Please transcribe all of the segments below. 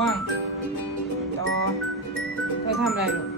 ว่างต่อเธอทำอะไรลูก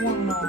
ง่วงนอน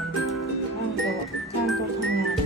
นั่งโต๊ะข้างโต๊ะทำงาน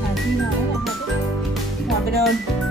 หาที่นอนแล้วนะคะนอนไปเดิน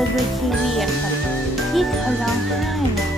จะดูทีวีอค่ะที่เขาร้องไห้นะ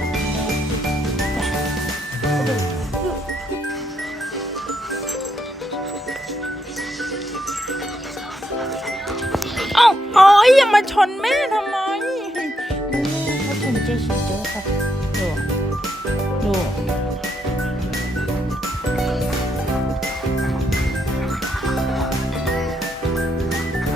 เอ้าอ๋อยังมาชนแม่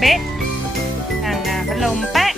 เป๊ะนั่งนะพัดลมเป๊ะ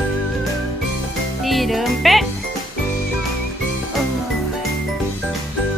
ที่เดิมเป๊ะ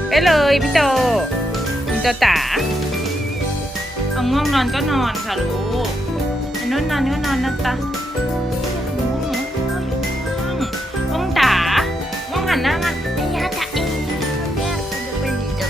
เป๊ะเลยพี่โตพี่โตจ๋าเอาง่วงนอนก็นอนค่ะลูกอันนู้นนอนก็นอนนะจ๊ะง่วงจ๋าง่วงหันหน้ามาไม่ยากจ้ะเองแม่จะเปดีโต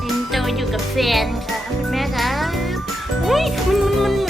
เองโตอยู่กับแฟนค่ะคุณแม่ครัอุ้ยมันมันมัน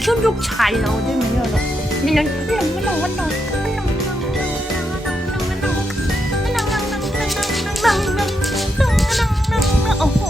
เชื่อมลูกชายเราได้ไหมเราไม่นอนไม่นอนไม่นอนไม่นอนโอ้โห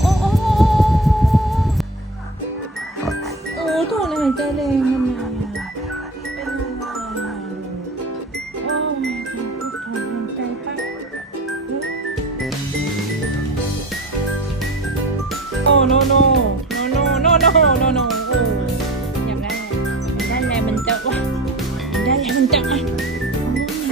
โทษหายใจแรงทำไม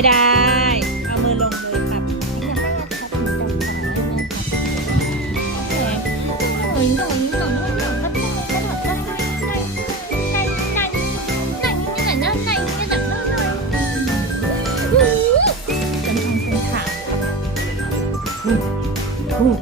ไม่ได้ เอามือลงเลยครับจนทองเป็นขาวคร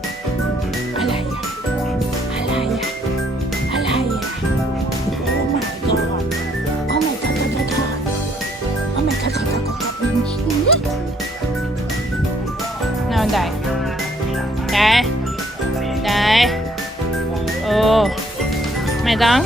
ับ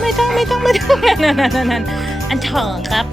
ไม่ต้องไม่ต้องไม่ต้องไม่ต้องนั่นนั่นนั่นอันเถอะครับ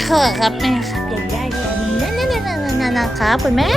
เถอะครับแม่ครับอย่าได้เลยนั่นนั่นนั่นนั่นนั่นนั่นนะครับคุณแม่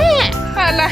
อะไร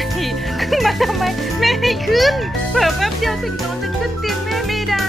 ขึ้นมาทำไมแม่ไม่ขึ้นเผื่อแป๊บเดียวสิงโตจะขึ้นเตียงแม่ไม่ได้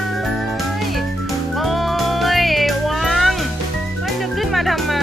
โอ้ยวังมันจะขึ้นมาทำไม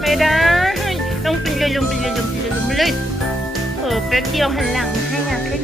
ไม่ได้ลงไปเลยลงไปเลยลงไปเลยลงไปเลยเออแป๊บเดียวหันหลังให้อยากขึ้น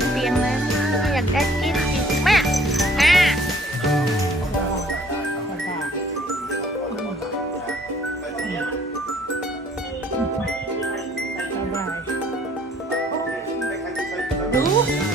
ดู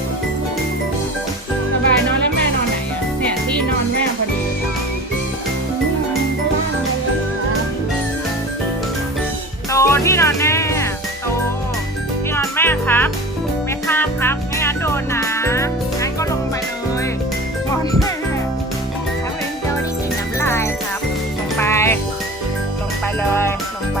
เลย ลงไป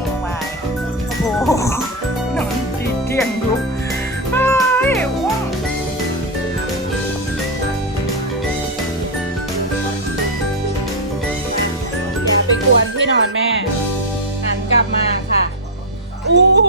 ลงไปโอ้โหนอนดีเกียงลุกเฮ้อ้วงไปกวนที่นอนแม่ หันกลับมาค่ะอู้หู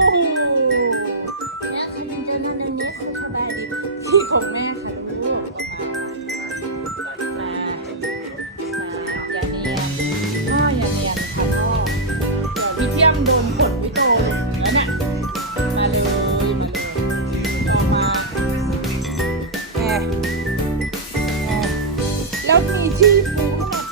แล้วคันเดินนอนในนี้คือสบายดีที่ของแม่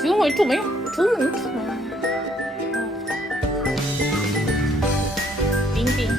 지금 왜 이렇게 돈 이렇게 빙빙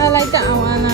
อะไรจะเอาอะไร